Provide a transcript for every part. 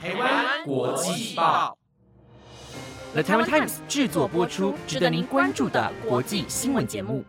台湾国际报，The Taiwan Times 制作播出，值得您关注的国际新闻节目。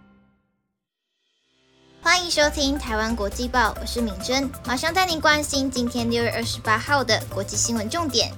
欢迎收听台湾国际报，我是敏珍，马上带您关心今天六月二十八号的国际新闻重点。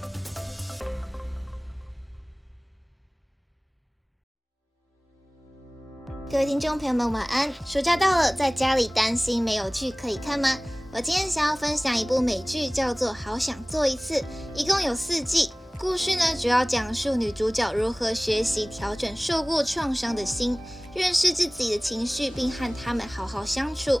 各位听众朋友们，晚安！暑假到了，在家里担心没有剧可以看吗？我今天想要分享一部美剧，叫做《好想做一次》，一共有四季。故事呢，主要讲述女主角如何学习调整受过创伤的心，认识自己的情绪，并和他们好好相处。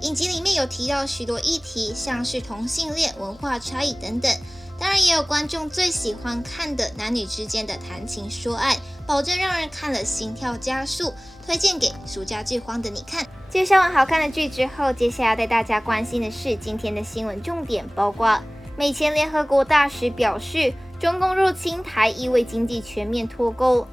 影集里面有提到许多议题，像是同性恋、文化差异等等。当然，也有观众最喜欢看的男女之间的谈情说爱，保证让人看了心跳加速。推荐给暑假剧荒的你看。介绍完好看的剧之后，接下来带大家关心的是今天的新闻重点，包括美前联合国大使表示，中共入侵台意味经济全面脱钩；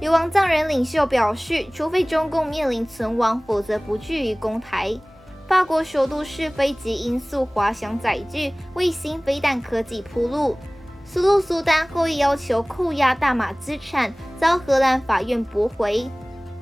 流亡藏人领袖表示，除非中共面临存亡，否则不至于攻台。法国首都试飞机音速滑翔载具卫星飞弹科技铺路。苏禄苏丹后裔要求扣押大马资产，遭荷兰法院驳回。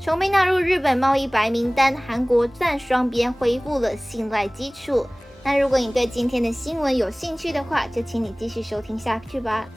从被纳入日本贸易白名单，韩国暂双边恢复了信赖基础。那如果你对今天的新闻有兴趣的话，就请你继续收听下去吧。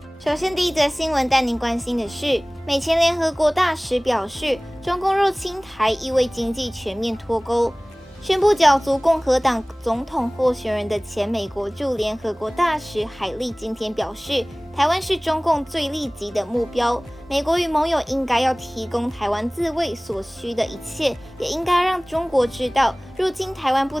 首先，第一则新闻带您关心的是，美前联合国大使表示，中共入侵台意味经济全面脱钩。宣布角逐共和党总统候选人的前美国驻联合国大使海利今天表示，台湾是中共最立即的目标。美国与盟友应该要提供台湾自卫所需的一切，也应该让中国知道，入侵台湾不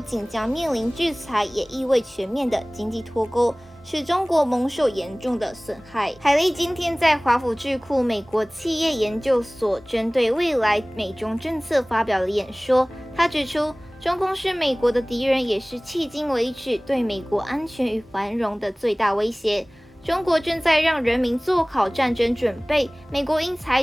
仅将面临制裁，也意味全面的经济脱钩，使中国蒙受严重的损害。海利今天在华府智库美国企业研究所针对未来美中政策发表了演说，他指出。中共是美国的敌人，也是迄今为止对美国安全与繁荣的最大威胁。中国正在让人民做好战争准备，美国应采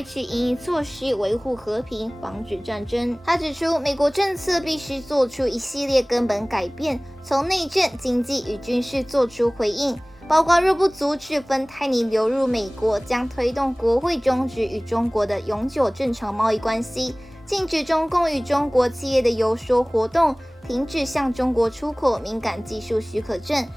取应应措施维护和平，防止战争。他指出，美国政策必须做出一系列根本改变，从内政、经济与军事做出回应，包括若不阻止芬太尼流入美国，将推动国会终止与中国的永久正常贸易关系。禁止中共与中国企业的游说活动，停止向中国出口敏感技术许可证，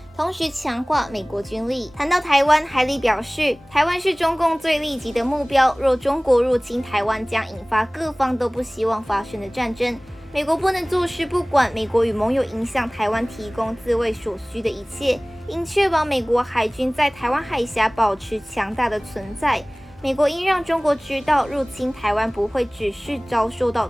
同时强化美国军力。谈到台湾，海利表示，台湾是中共最立即的目标。若中国入侵台湾，将引发各方都不希望发生的战争。美国不能坐视不管。美国与盟友应向台湾提供自卫所需的一切，应确保美国海军在台湾海峡保持强大的存在。美国应让中国知道，入侵台湾不会只是遭受到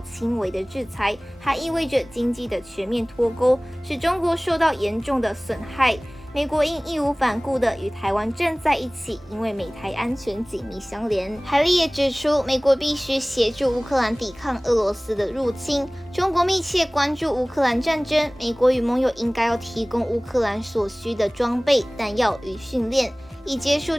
轻微的制裁，还意味着经济的全面脱钩，使中国受到严重的损害。美国应义无反顾地与台湾站在一起，因为美台安全紧密相连。海利也指出，美国必须协助乌克兰抵抗俄罗斯的入侵。中国密切关注乌克兰战争，美国与盟友应该要提供乌克兰所需的装备、弹药与训练，以结束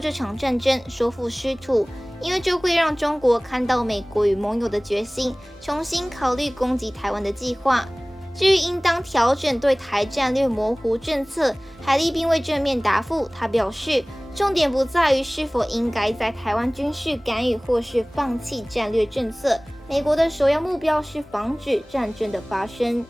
这场战争，收复失土。因为这会让中国看到美国与盟友的决心，重新考虑攻击台湾的计划。至于应当调整对台战略模糊政策，海利并未正面答复。他表示，重点不在于是否应该在台湾军事干预，或是放弃战略政策。美国的首要目标是防止战争的发生。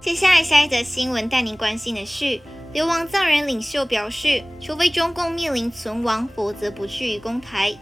接下来下一则新闻带您关心的是。流亡藏人领袖表示，除非中共面临存亡，否则不去于公台。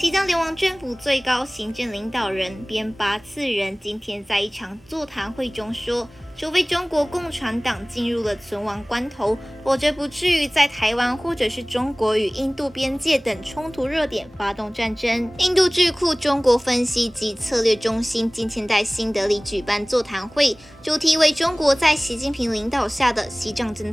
西藏流亡政府最高行政领导人边巴次仁今天在一场座谈会中说。除非中国共产党进入了存亡关头，否则不至于在台湾或者是中国与印度边界等冲突热点发动战争。印度智库中国分析及策略中心今天在新德里举办座谈会，主题为中国在习近平领导下的西藏政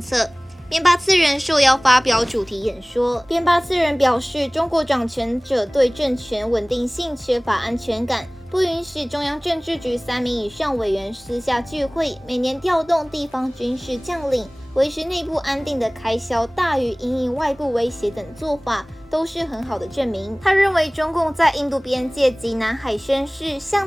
策。边巴次仁受邀发表主题演说。边巴次仁表示，中国掌权者对政权稳定性缺乏安全感。不允许中央政治局三名以上委员私下聚会，每年调动地方军事将领，维持内部安定的开销大于营运外部威胁等做法，都是很好的证明。他认为，中共在印度边界及南海宣誓向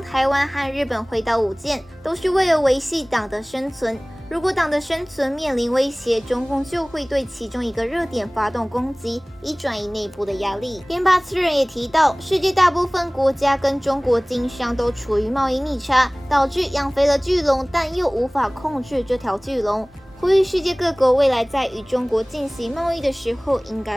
台湾和日本回答五件，都是为了维系党的生存。如果党的生存面临威胁，中共就会对其中一个热点发动攻击，以转移内部的压力。边巴次人也提到，世界大部分国家跟中国经商都处于贸易逆差，导致养肥了巨龙，但又无法控制这条巨龙。呼吁世界各国未来在与中国进行贸易的时候，应该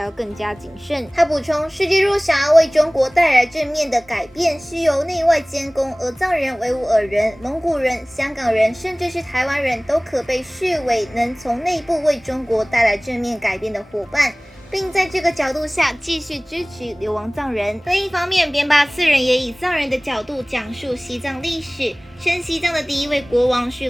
要更加谨慎。他补充，世界若想要为中国带来正面的改变，需由内外兼攻。而藏人、维吾尔人、蒙古人、香港人，甚至是台湾人都可被视为能从内部为中国带来正面改变的伙伴。并在这个角度下继续支持流亡藏人。另一方面，边巴次人也以藏人的角度讲述西藏历史，称西藏的第一位国王是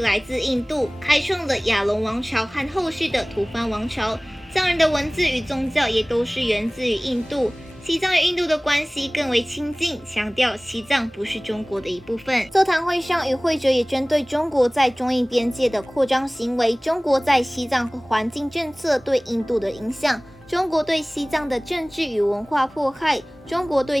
来自印度，开创了亚龙王朝和后续的吐蕃王朝。藏人的文字与宗教也都是源自于印度。西藏与印度的关系更为亲近，强调西藏不是中国的一部分。座谈会上，与会者也针对中国在中印边界的扩张行为、中国在西藏环境政策对印度的影响。中国对西藏的政治与文化迫害，中国对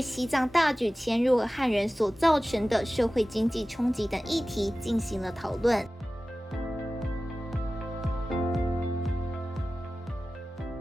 西藏大举迁入和汉人所造成的社会经济冲击等议题进行了讨论。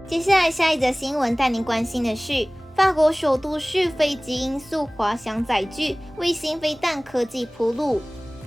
接下来，下一则新闻带您关心的是，法国首都试飞机因素滑翔载具卫星飞弹科技铺路。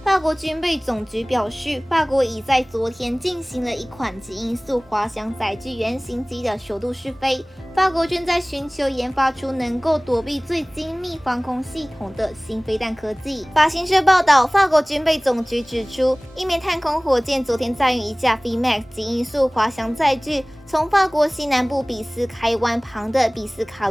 法国军备总局表示，法国已在昨天进行了一款极音速滑翔载具原型机的首度试飞。法国正在寻求研发出能够躲避最精密防空系统的新飞弹科技。法新社报道，法国军备总局指出，一枚太空火箭昨天载运一架 VMAX 极音速滑翔载具。从法国西南部比斯开湾旁的比斯卡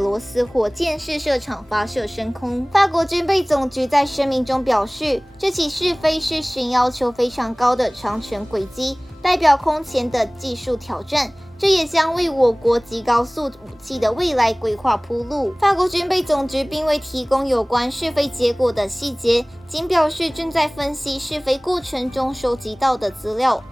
罗斯火箭试射场发射升空。法国军备总局在声明中表示，这起试飞是寻要求非常高的长程轨迹，代表空前的技术挑战。这也将为我国极高速武器的未来规划铺路。法国军备总局并未提供有关试飞结果的细节，仅表示正在分析试飞过程中收集到的资料。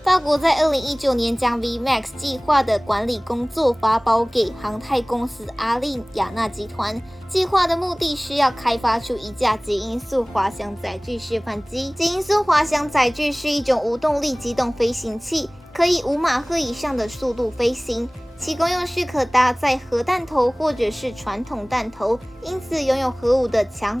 法国在二零一九年将 VMAX 计划的管理工作发包给航太公司阿利亚纳集团。计划的目的是要开发出一架极音速滑翔载具示范机。极音速滑翔载具是一种无动力机动飞行器，可以五马赫以上的速度飞行。其功用是可搭载核弹头或者是传统弹头，因此拥有核武的强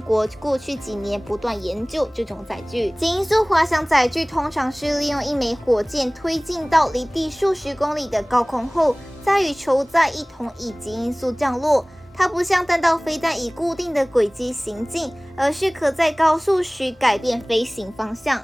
国过去几年不断研究这种载具。极音速滑翔载具通常是利用一枚火箭推进到离地数十公里的高空后，再与球载一同以极音速降落。它不像弹道飞弹以固定的轨迹行进，而是可在高速时改变飞行方向。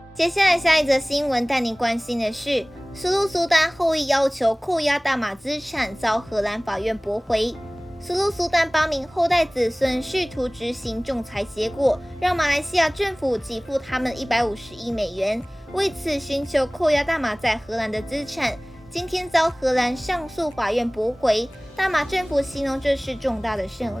接下来，下一则新闻带您关心的是，苏鲁苏丹后裔要求扣押大马资产遭荷兰法院驳回。苏鲁苏丹八名后代子孙试图执行仲裁结果，让马来西亚政府给付他们一百五十亿美元，为此寻求扣押大马在荷兰的资产。今天遭荷兰上诉法院驳回，大马政府形容这是重大的胜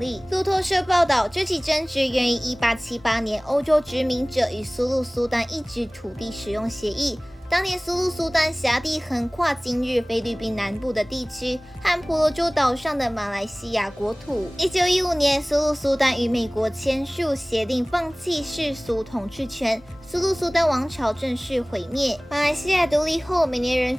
利。路透社报道，这起争执源于1878年欧洲殖民者与苏禄苏丹一纸土地使用协议。当年苏禄苏丹辖地横跨今日菲律宾南部的地区和婆罗洲岛上的马来西亚国土。1915年，苏禄苏丹与美国签署协定，放弃世俗统治权，苏禄苏丹王朝正式毁灭。马来西亚独立后，每年仍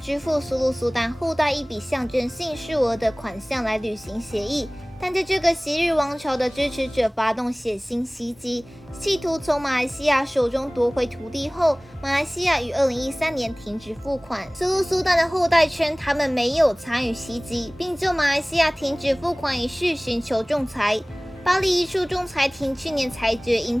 支付苏禄苏丹后代一笔象征性数额的款项来履行协议。但在这个昔日王朝的支持者发动血腥袭击，企图从马来西亚手中夺回土地后，马来西亚于二零一三年停止付款。苏禄苏丹的后代称他们没有参与袭击，并就马来西亚停止付款一事寻求仲裁。巴黎一处仲裁庭去年裁决，应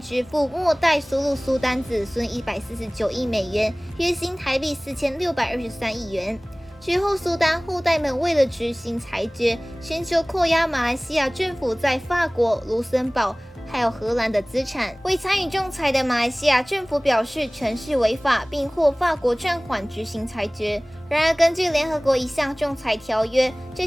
支付末代苏禄苏丹子孙一百四十九亿美元，约新台币四千六百二十三亿元。之后，苏丹后代们为了执行裁决，寻求扣押马来西亚政府在法国、卢森堡还有荷兰的资产。未参与仲裁的马来西亚政府表示，全是违法，并获法国暂缓执行裁决。然而，根据联合国一项仲裁条约，这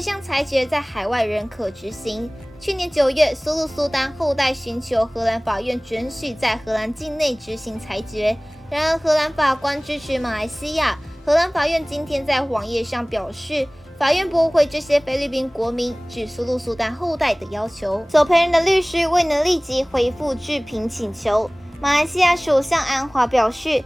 项裁决在海外仍可执行。去年九月，苏禄苏丹后代寻求荷兰法院准许在荷兰境内执行裁决，然而荷兰法官支持马来西亚。荷兰法院今天在网页上表示，法院驳回这些菲律宾国民指苏禄苏丹后代的要求。索赔人的律师未能立即回复置评请求。马来西亚首相安华表示，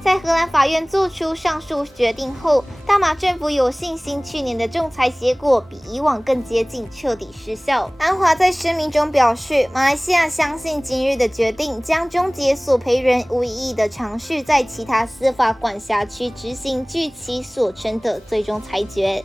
在荷兰法院做出上述决定后，大马政府有信心去年的仲裁结果比以往更接近彻底失效。安华在声明中表示，马来西亚相信今日的决定将终结索赔人无意义的尝试在其他司法管辖区执行据其所称的最终裁决。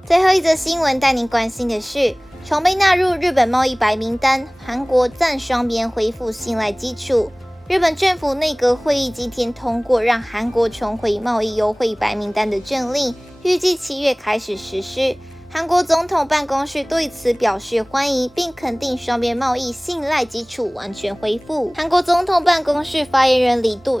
最后一则新闻带您关心的是。重被纳入日本贸易白名单，韩国暂双边恢复信赖基础。日本政府内阁会议今天通过让韩国重回贸易优惠白名单的政令，预计七月开始实施。韩国总统办公室对此表示欢迎，并肯定双边贸易信赖基础完全恢复。韩国总统办公室发言人李度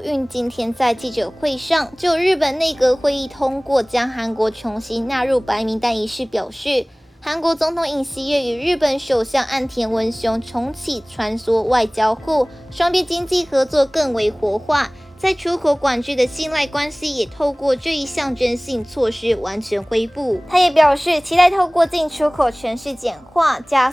运今天在记者会上就日本内阁会议通过将韩国重新纳入白名单一事表示。韩国总统尹锡悦与日本首相岸田文雄重启穿梭外交后，双边经济合作更为活化，在出口管制的信赖关系也透过这一象征性措施完全恢复。他也表示，期待透过进出口全市简化，加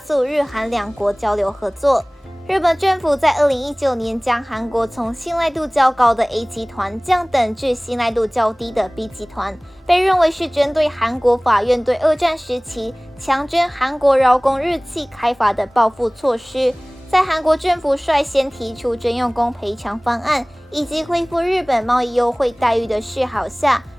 速日韩两国交流合作。日本政府在二零一九年将韩国从信赖度较高的 A 集团降等至信赖度较低的 B 集团，被认为是针对韩国法院对二战时期强征韩国劳工日期开发的报复措施。在韩国政府率先提出征用工赔偿方案以及恢复日本贸易优惠待遇的示好下。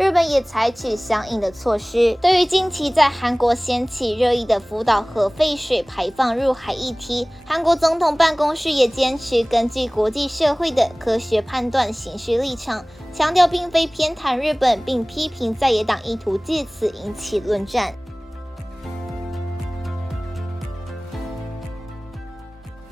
日本也采取相应的措施。对于近期在韩国掀起热议的福岛核废水排放入海议题，韩国总统办公室也坚持根据国际社会的科学判断行事立场，强调并非偏袒日本，并批评在野党意图借此引起论战。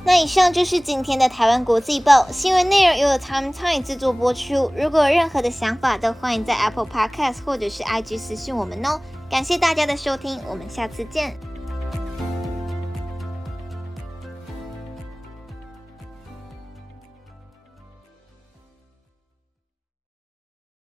那以上就是今天的台湾国际报新闻内容，由 Time Time 制作播出。如果有任何的想法，都欢迎在 Apple Podcast 或者是 IG 私讯我们哦。感谢大家的收听，我们下次见。